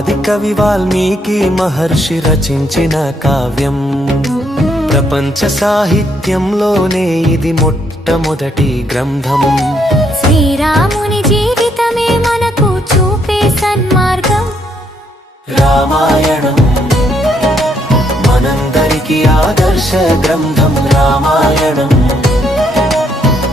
కవి వాల్మీకి మహర్షి రచించిన కావ్యం. ప్రపంచ సాహిత్యంలోనే ఇది మొట్టమొదటి గ్రంథం. శ్రీరాముని జీవితమే మనకు చూపే సన్మార్గం. రామాయణం. మనందరికి ఆదర్శ గ్రంథం రామాయణం.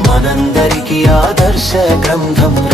మనందరికి ఆదర్శ గ్రంథం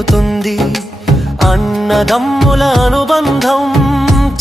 నేర్పుతుంది అన్నదమ్ముల అనుబంధం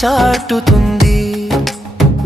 చాటుతుంది.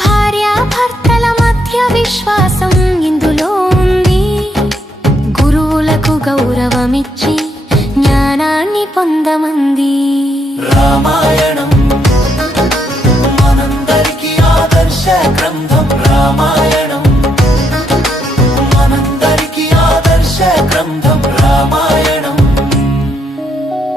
భార్యాభర్తల మధ్య విశ్వాసం ఇందులో ఉంది. గురువులకు గౌరవమిచ్చి జ్ఞానాన్ని పొందమంది. రామాయణం మనందరికి ఆదర్శ గ్రంథం. రామాయణం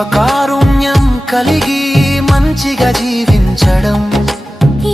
జీవకారుణ్యం కలిగి మంచిగా జీవించడం.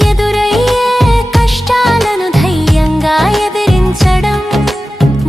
ఎదురయ్యే కష్టాలను ధైర్యంగా ఎదిరించడం.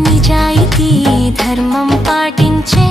నిజాయితీ ధర్మం పాటించే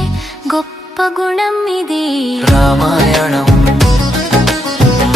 గొప్ప గుణం ఇది. రామాయణం.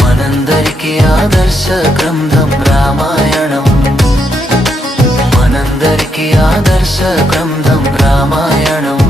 మనందరికి ఆదర్శ గ్రంథం రామాయణం. మనందరికి ఆదర్శ గ్రంథం రామాయణం.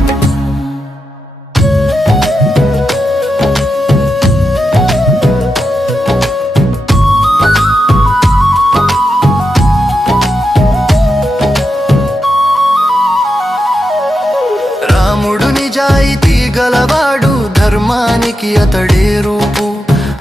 నిజాయితీ గలవాడు ధర్మానికి అతడే రూపు.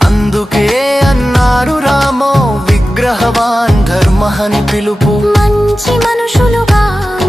అందుకే అన్నారు రామో విగ్రహవాన్ ధర్మహని పిలుపు. మంచి మనుషులుగా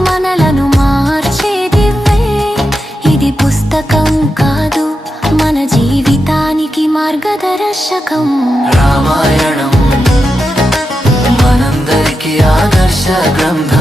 మనలను మార్చే దివ్వే. ఇది పుస్తకం కాదు మన జీవితానికి మార్గదర్శకం. రామాయణం మనందరికి ఆదర్శ గ్రంథం.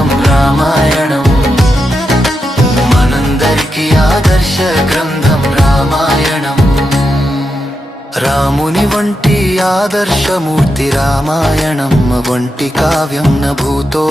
రాముని వంటి ఆదర్శమూర్తి రామాయణం వంటి కావ్యం న భూతో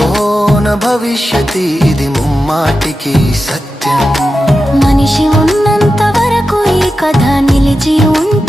న భవిష్యతి ఇది ముమ్మాటికి సత్యం. మనిషి ఉన్నంత వరకు ఈ కథ నిలిచి ఉంటుంది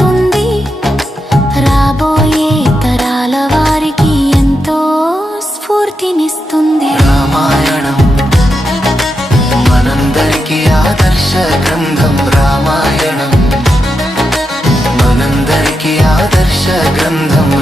சொந்தம்